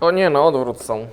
O nie, na odwrót są.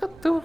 Tu, tu.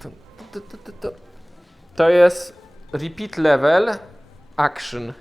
Tu, tu, tu, tu, tu. To jest repeat level action.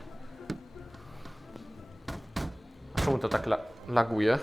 A czemu to tak la laguje?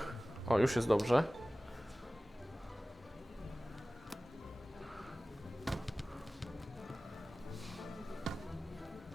O, już jest dobrze.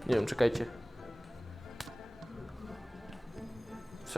Nie wiem, czekajcie.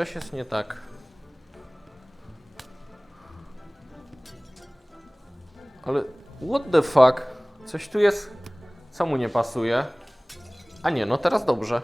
Coś jest nie tak. Ale what the fuck? Coś tu jest, co mu nie pasuje. A nie, no teraz dobrze.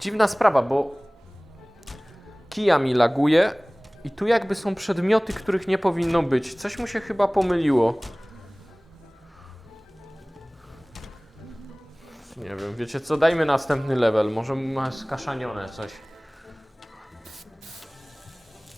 Dziwna sprawa, bo kija mi laguje i tu jakby są przedmioty, których nie powinno być. Coś mu się chyba pomyliło. Nie wiem, wiecie co, dajmy następny level. Może ma skaszanione coś.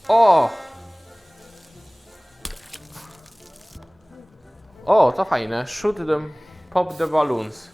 O! O, to fajne. Shoot them, pop the balloons.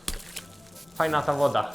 Fajna ta woda.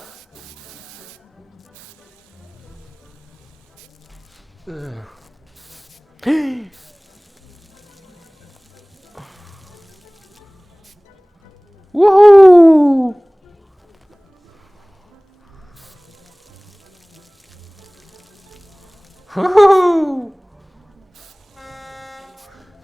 Woohoo!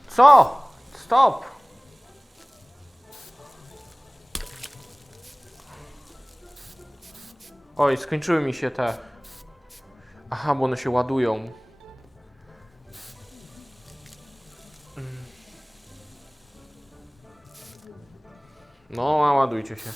Co? Stop! Oj, skończyły mi się te. Aha, bo one się ładują. No, ładujcie się.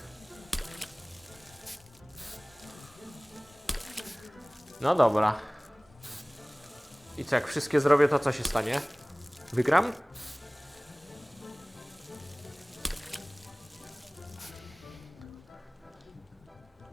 No dobra. I co, jak wszystkie zrobię, to co się stanie? Wygram?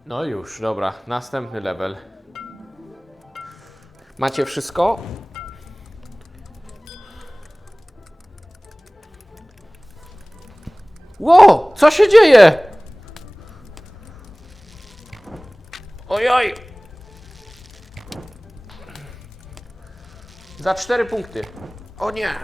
No już, dobra. Następny level. Macie wszystko? Ło! Co się dzieje? Ojoj! Za cztery punkty. O nie!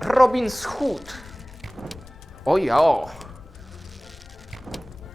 Robin Hood. Ojo!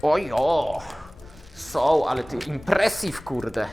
Ojo! Są, ale ty impresiv, kurde.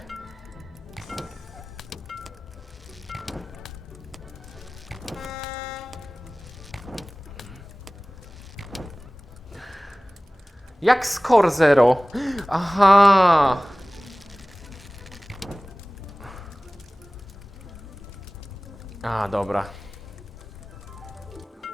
Jak score zero? Aha! A, dobra.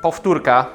Powtórka.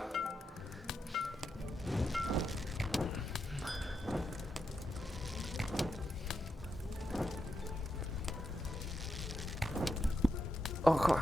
Oho.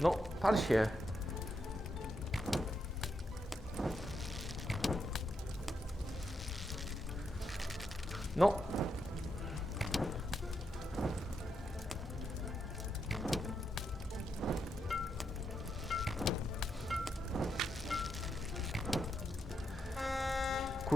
No, pal się.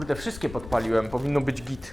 Kurde, wszystkie podpaliłem. Powinno być git.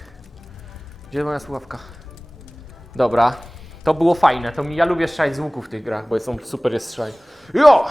Gdzie moja słuchawka? Dobra. To było fajne. To mi, ja lubię strzelać z łuku w tych grach, bo są super jest strzelanie. Jo!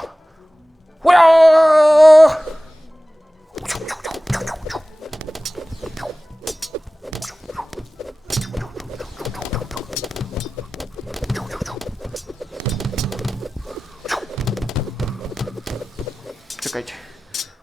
Czekajcie.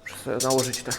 Muszę sobie nałożyć te.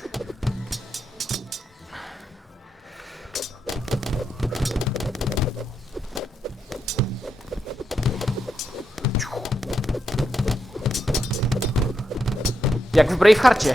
Jak w Bravehearcie.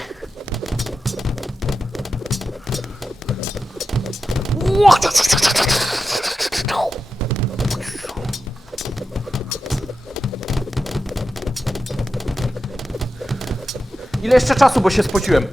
Ile jeszcze czasu, bo się spociłem?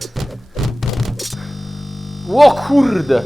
Ło kurde!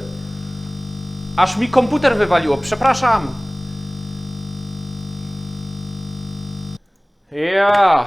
Aż mi komputer wywaliło, przepraszam. Ja.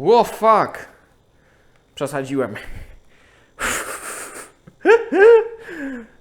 Ło, fuck! Przesadziłem.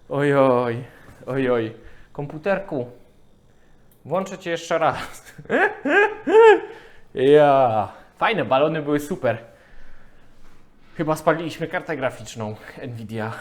Ojoj, ojoj. Komputerku, włączę cię jeszcze raz. Ja. Fajne, balony były super. Chyba spaliliśmy kartę graficzną Nvidia.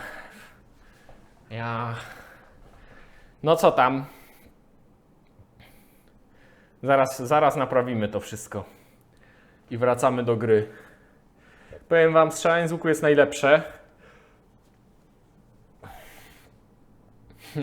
Ja. No co tam? Zaraz, zaraz naprawimy to wszystko. I wracamy do gry. Powiem wam, strzelanie z łuku jest najlepsze.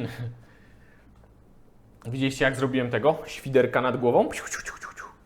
Widzieliście jak zrobiłem tego? Świderka nad głową?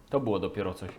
To było dopiero coś.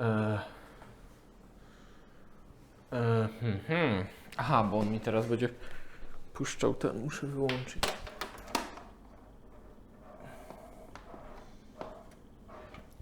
Eee. Eee, hmm, hmm. Aha, bo on mi teraz będzie puszczał ten, muszę wyłączyć.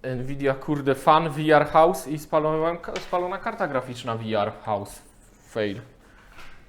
Nvidia, kurde, fan VR House i spalona, spalona karta graficzna VR House. Fail.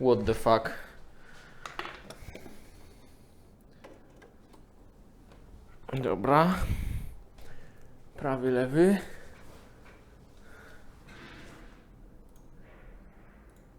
What the fuck. Dobra. Prawy, lewy.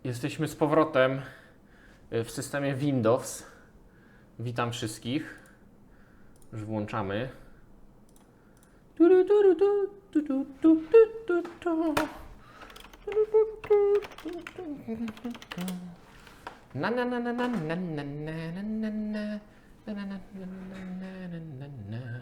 Jesteśmy z powrotem y, w systemie Windows. Witam wszystkich. Już włączamy. Na na na na na na na na na na na. Na, na, na, na.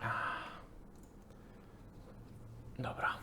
Ah. Dobra.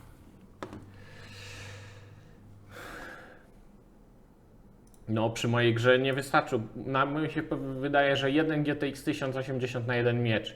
No, przy mojej grze nie wystarczył. Na mi się wydaje, że jeden GTX 1080 na jeden miecz.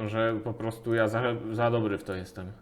Że po prostu ja za, za dobry w to jestem.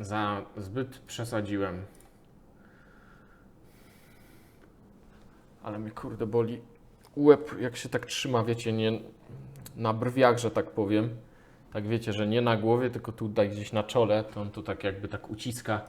Za zbyt przesadziłem. Ale mnie kurde boli łeb, jak się tak trzyma, wiecie, nie na brwiach, że tak powiem. Tak wiecie, że nie na głowie, tylko tutaj gdzieś na czole, to on tu tak jakby tak uciska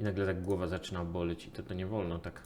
i nagle tak głowa zaczyna boleć i to, to nie wolno tak.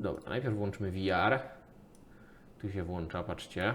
Dobra, najpierw włączmy VR. Tu się włącza, patrzcie.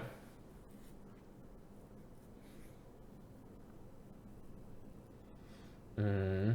Mm.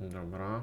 Dobra.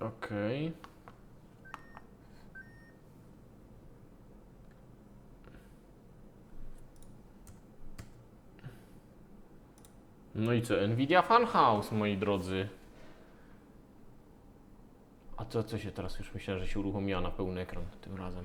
Okej. No i co? Nvidia Funhouse, moi drodzy. A to co się teraz już myślałem, że się uruchomiła na pełny ekran tym razem.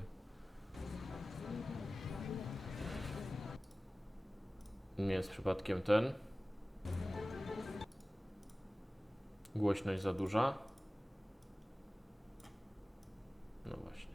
Nie jest przypadkiem ten. Głośność za duża. No właśnie.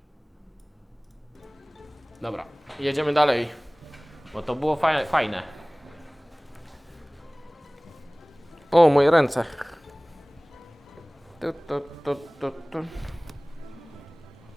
Dobra, jedziemy dalej. Bo to było fa- fajne. O, moje ręce. Tu, tu, tu, tu, tu.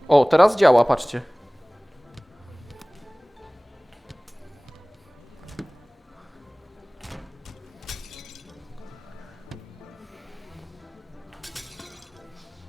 O, teraz działa, patrzcie.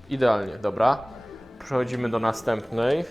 Idealnie, dobra. Przechodzimy do następnej.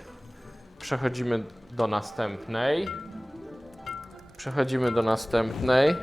Przechodzimy do następnej. Przechodzimy do następnej.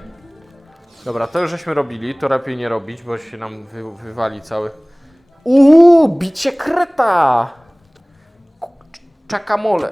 Dobra, to już żeśmy robili, to lepiej nie robić, bo się nam wy, wywali cały. Uuu, bicie kreta! Czakamole.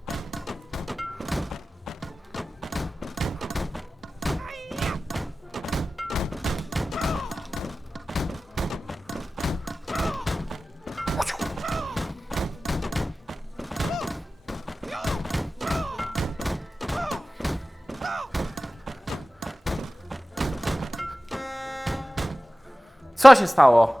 Co się stało?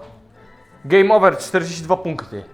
Game over, 42 punkty.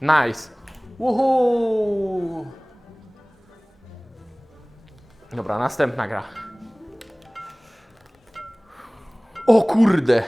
Nice. Woohoo! Dobra, następna gra. O kurde!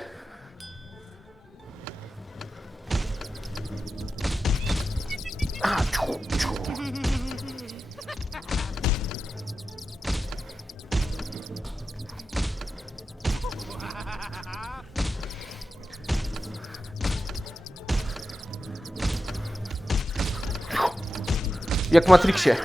Jak w Matrixie.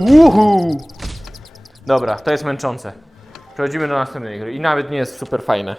Uhu! Dobra, to jest męczące. Przechodzimy do następnej gry i nawet nie jest super fajne.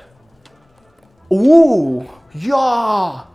Uuu! Ja!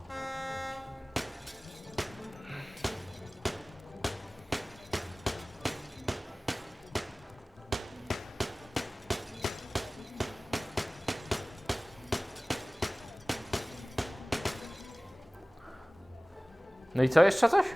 No i co, jeszcze coś?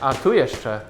A tu jeszcze.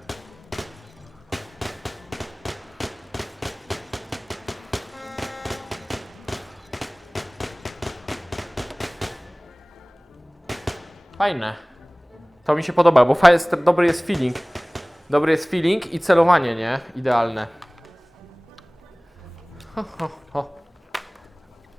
Fajne. To mi się podoba, bo fa- jest, dobry jest feeling. Dobry jest feeling i celowanie, nie? Idealne. Ho, ho, ho.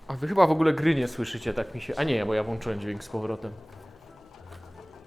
A wy chyba w ogóle gry nie słyszycie, tak mi się... A nie, bo ja włączyłem dźwięk z powrotem.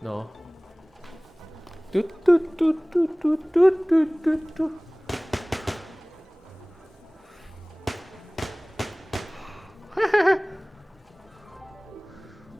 No. Tu, tu, tu, tu, tu, tu, tu, tu, tu.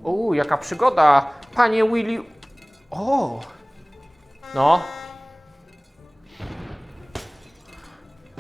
Uuu, jaka przygoda! Panie Willy... O! No.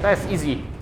To jest easy.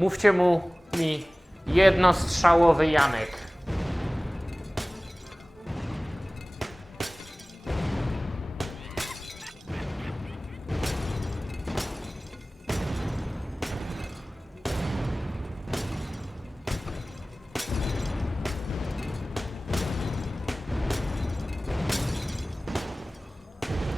Mówcie mu mi jednostrzałowy Janek.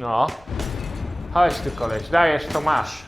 No. Chodź ty koleś, dajesz to masz.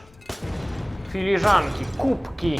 Filiżanki, kubki.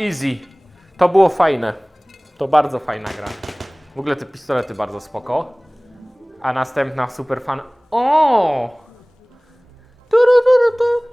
Easy. To było fajne. To bardzo fajna gra. W ogóle te pistolety bardzo spoko. A następna super fan. O!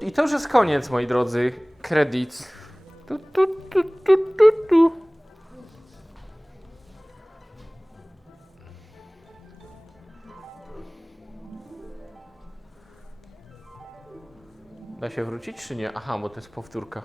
I to już jest koniec, moi drodzy. Credits. Tu, tu, tu, tu, tu, tu. Da się wrócić czy nie? Aha, bo to jest powtórka.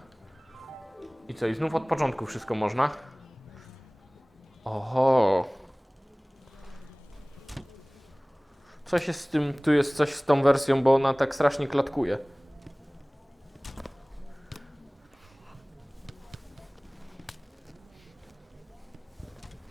I co, i znów od początku wszystko można? Oho. Coś jest z tym, tu jest coś z tą wersją, bo ona tak strasznie klatkuje.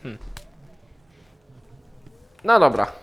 Hmm. No dobra.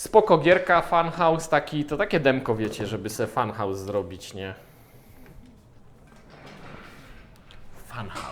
Spoko gierka, funhouse taki, to takie demko wiecie, żeby se funhouse zrobić, nie? Funhouse.